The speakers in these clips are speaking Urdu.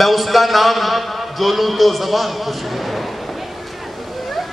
میں اس کا نام جو لوں تو زبان خوشبو دے۔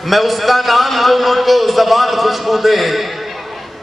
میں اس کا نام جو لوں تو زبان خوشبو دے۔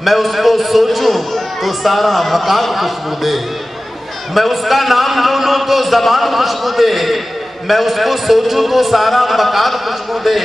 میں اس کو سوچوں تو سارا مکان خوشبو دے۔ میں اس کا نام جو لوں تو زبان خوشبو دے۔ میں اس کو سوچوں تو سارا مکان خوشبو دے۔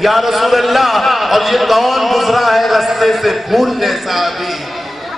یا رسول اللہ، اور یہ کون گزرا ہے رستے سے پھول جیسا ابھی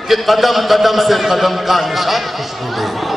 کہ قدم قدم سے قدم کا نشان خوشبو دے۔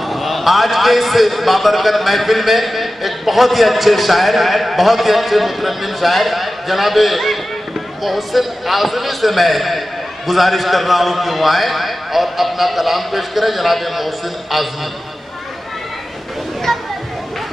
آج کے اس بابرکت محفل میں ایک بہت ہی اچھے شاعر، بہت ہی اچھے مترمن شاعر، جناب محسن آزمی سے میں گزارش کر رہا ہوں کہ وہ آئے اور اپنا کلام پیش کریں جناب محسن آزمی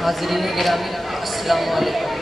حاضرین گرامی، السلام علیکم۔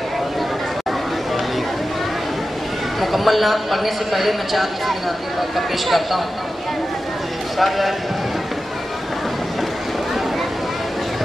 مکمل نام پڑھنے سے پہلے میں چار کسی کا پیش کرتا ہوں۔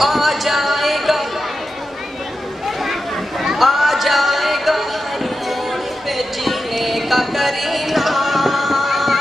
آ جائے گا آ جائے گا ہر موڑ پہ جینے کا کرینہ۔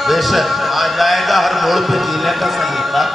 بے شک آ جائے گا ہر موڑ پہ جینے کا سلیقہ۔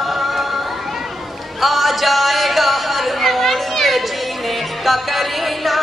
آ جائے گا ہر موڑ پہ جینے کا کرینہ۔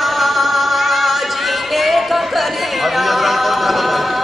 جینے کا کرینہ۔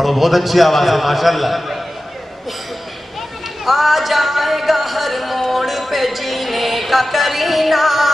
پڑھو، بہت اچھی آواز ہے، ماشاءاللہ۔ آ جائے گا ہر موڑ پہ جینے کا کرینہ۔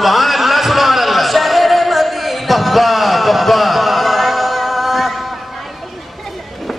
سبحان اللہ سبحان اللہ۔ شہر مدینہ۔ بابا بابا۔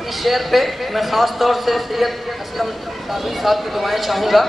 اس شعر پہ میں خاص طور سے سید اسلم صابر صاحب کی دعائیں چاہوں گا۔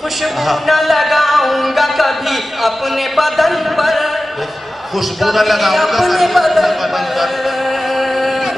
خوشبو نہ لگاؤں گا کبھی اپنے بدن پر۔ خوشبو نہ لگاؤں گا اپنے بدن پر۔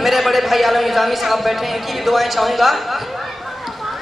میرے بڑے بھائی عالم نظامی صاحب بیٹھے ہیں کی بھی دعائیں چاہوں گا۔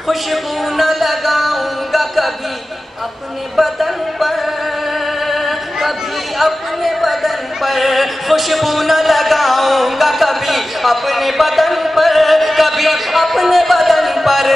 خوشبو نہ لگاؤں گا کبھی اپنے بدن پر۔ کبھی اپنے بدن پر خوشبو نہ لگاؤں گا کبھی اپنے بدن پر کبھی اپنے بدن پر۔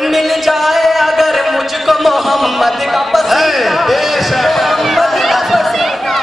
مل جائے اگر مجھ کو محمد کا پسینہ محمد کا پسینہ۔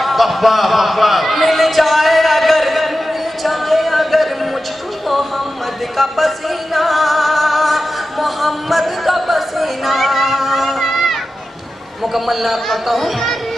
مل جائے اگر مل جائے اگر مجھ کو محمد کا پسینہ محمد کا پسینہ۔ مکمل نام پڑھتا ہوں۔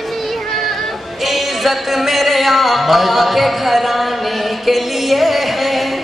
عزت میرے آقا کے گھرانے کے لیے ہے۔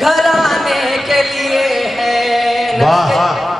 گھرانے کے لیے ہے۔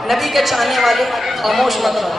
نبی کے- چاہنے والے خاموش مت رہو۔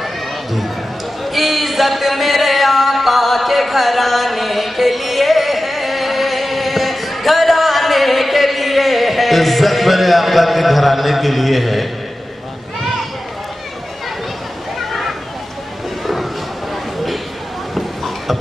عزت میرے آقا کے گھرانے کے لیے ہے۔ گھرانے کے لیے ہے۔ عزت میرے آقا کے گھرانے کے لیے ہے۔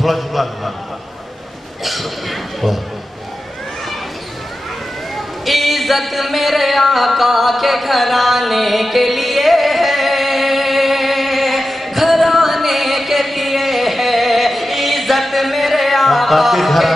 تھوڑا دوں عزت میرے آقا کے گھرانے کے لیے ہے گھرانے کے لیے ہے عزت میرے آقا کے گھرانے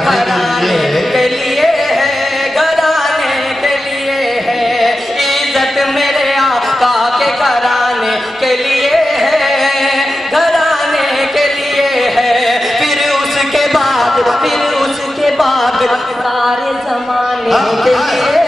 بعد سارے زمانے کے لیے۔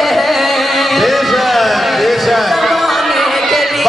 زمانے کے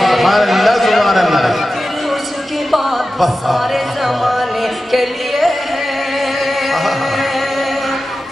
سبحان اللہ سبحان اللہ۔ پھر اس۔ سارے زمانے کے لیے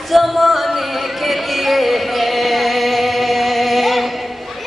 زمانے کے لیے ہے۔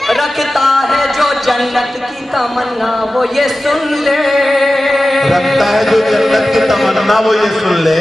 رکھتا ہے جو جنت کی تمنا وہ یہ سن لے۔ رکھتا ہے جو جنت کی تمنا وہ یہ سن لے۔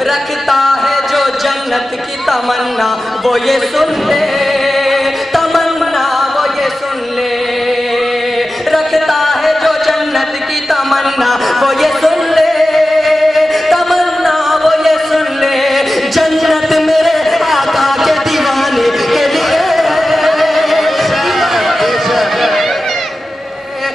رکھتا جنت کی تمنا وہ یہ سن لے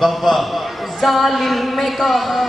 واہ ظالم میں کہا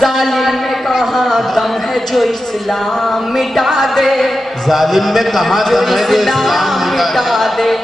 ظالم میں کہا دم ہے جو اسلام مٹا دے۔ ظالم میں کہاں جو دم ہے جو اسلام مٹا دے۔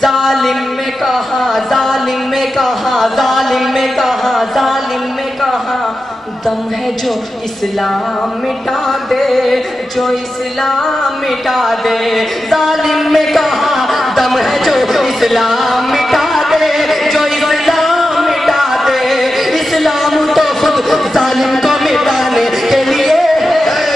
ظالم میں کہا ظالم میں کہا ظالم میں کہا ظالم میں کہا دم ہے جو اسلام مٹا دے۔ جو اسلام مٹا دے۔ ظالم میں کہا دم ہے جو اسلام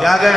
کیا گئے؟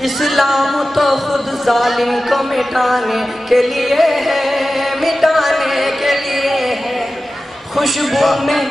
اسلام تو خود ظالم کو مٹانے کے لیے ہے مٹانے کے لیے ہے۔ خوشبو میں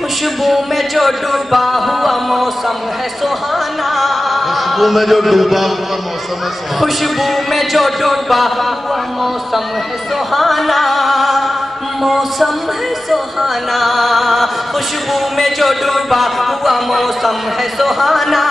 خوشبو میں جو ڈوبا ہوا موسم ہے سہانا۔ خوشبو میں جو ڈوبا ہوا موسم ہے سہانا۔ خوشبو میں جو ڈوبا ہوا موسم ہے سہانا۔ موسم ہے سہانا۔ خوشبو میں جو ڈوبا ہوا موسم ہے سہانا۔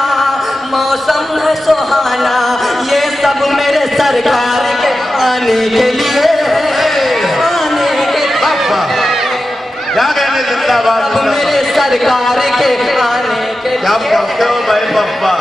موسم ہے سہانا۔ یہ سب میرے سرکار کے آنے کے لیے۔ ہے آنے کے لیے۔ کیا کہنے زندہ باد۔ سرکار کے آنے کے کیا لیے پڑھتے ہو بھائی بابا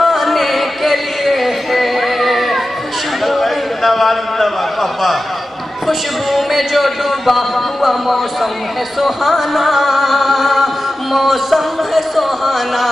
آنے کے لیے ہے خوشبو بابا خوشبو میں جو ڈوبا ہوا موسم ہے سہانا موسم ہے سہانا۔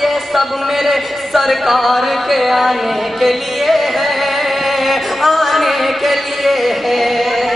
یہ سب میرے سرکار کے آنے کے لیے ہے آنے کے لیے ہے۔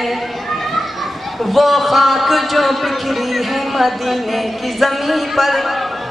وہ خاک جو بکھری ہے مدینے کی زمین پر۔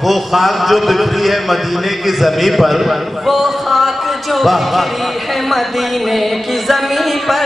وہ خاک جو بکھری ہے مدینے کی زمین پر۔ وہ خاک جو۔ بکھری ہے مدینے کی زمین پر۔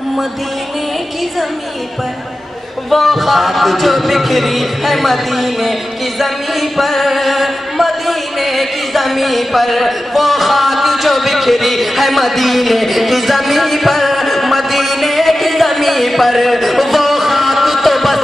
مدینے کی زمین پر۔ وہ خاک جو بکھری ہے مدینے کی زمین پر۔ مدینے کی زمین پر۔ وہ خاک جو بکھری ہے مدینے کی زمین پر۔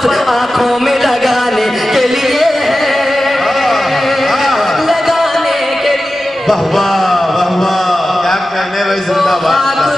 بس آنکھوں میں لگانے کے لیے۔ لگانے کے لیے۔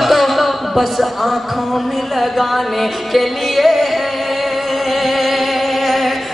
تو بس آنکھوں میں لگانے کے لیے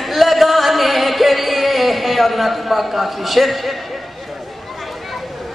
لگانے کے لیے ہے اور نتبہ کافی شر۔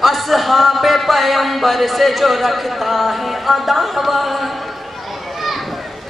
اصحاب پیمبر سے جو رکھتا ہے عداوت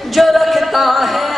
جو رکھتا ہے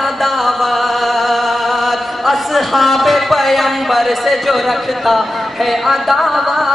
اصحاب پیمبر سے جو رکھتا ہے عداوت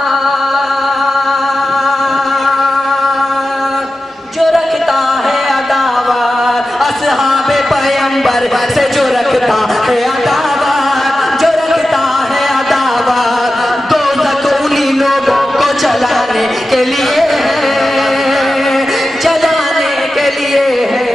جو رکھتا ہے عداوت اصحاب پیمبر سے جو رکھتا ہے عداوت جو رکھتا ہے عداوت دو انہی لوگوں کو چلانے کے لیے ہے۔ چلانے کے لیے ہے۔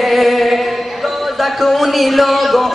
دو انہی لوگوں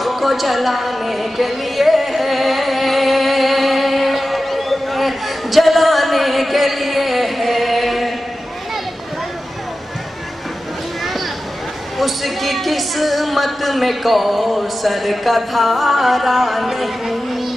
اس کی قسمت میں کوثر کا دھارا نہیں۔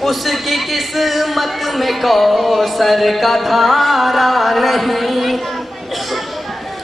اس کی قسمت میں کوثر کا دھارا نہیں۔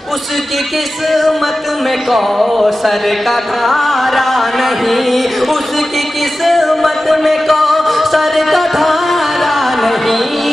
اس کی قسمت میں کوثر کا دھارا نہیں۔ اس کی قسمت میں کوثر کا دھارا نہیں۔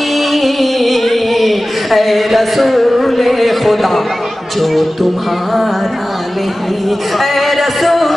اے رسول خدا۔ جو تمہارا نہیں۔ اے رسول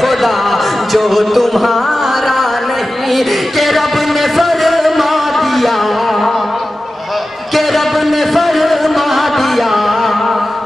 خدا، جو تمہارا نہیں۔ کہ رب نے فرما دیا۔ کہ رب نے فرما دیا۔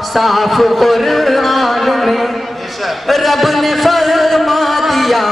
صاف قرآن میں رب نے فرما دیا۔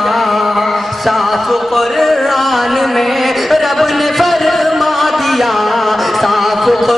صاف قرآن میں رب نے فرما دیا۔ صاف قرآن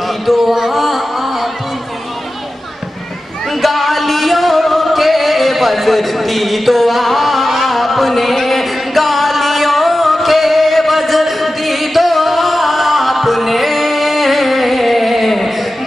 کی دعا آپ نے گالیوں کے وزر کی دعا آپ نے گالیوں کے آپ نے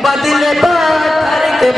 بدل کے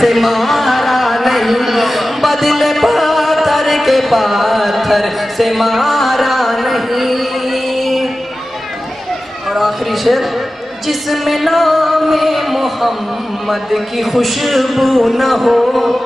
سے مارا نہیں۔ بدل کے سے مارا نہیں۔ اور آخری جس میں نام محمد کی خوشبو نہ ہو۔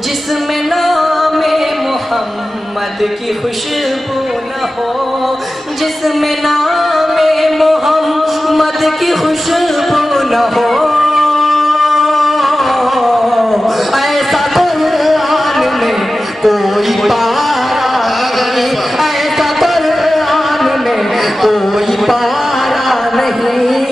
جس میں نام محمد کی خوشبو نہ ہو۔ جس میں نام محمد کی خوشبو نہ ہو۔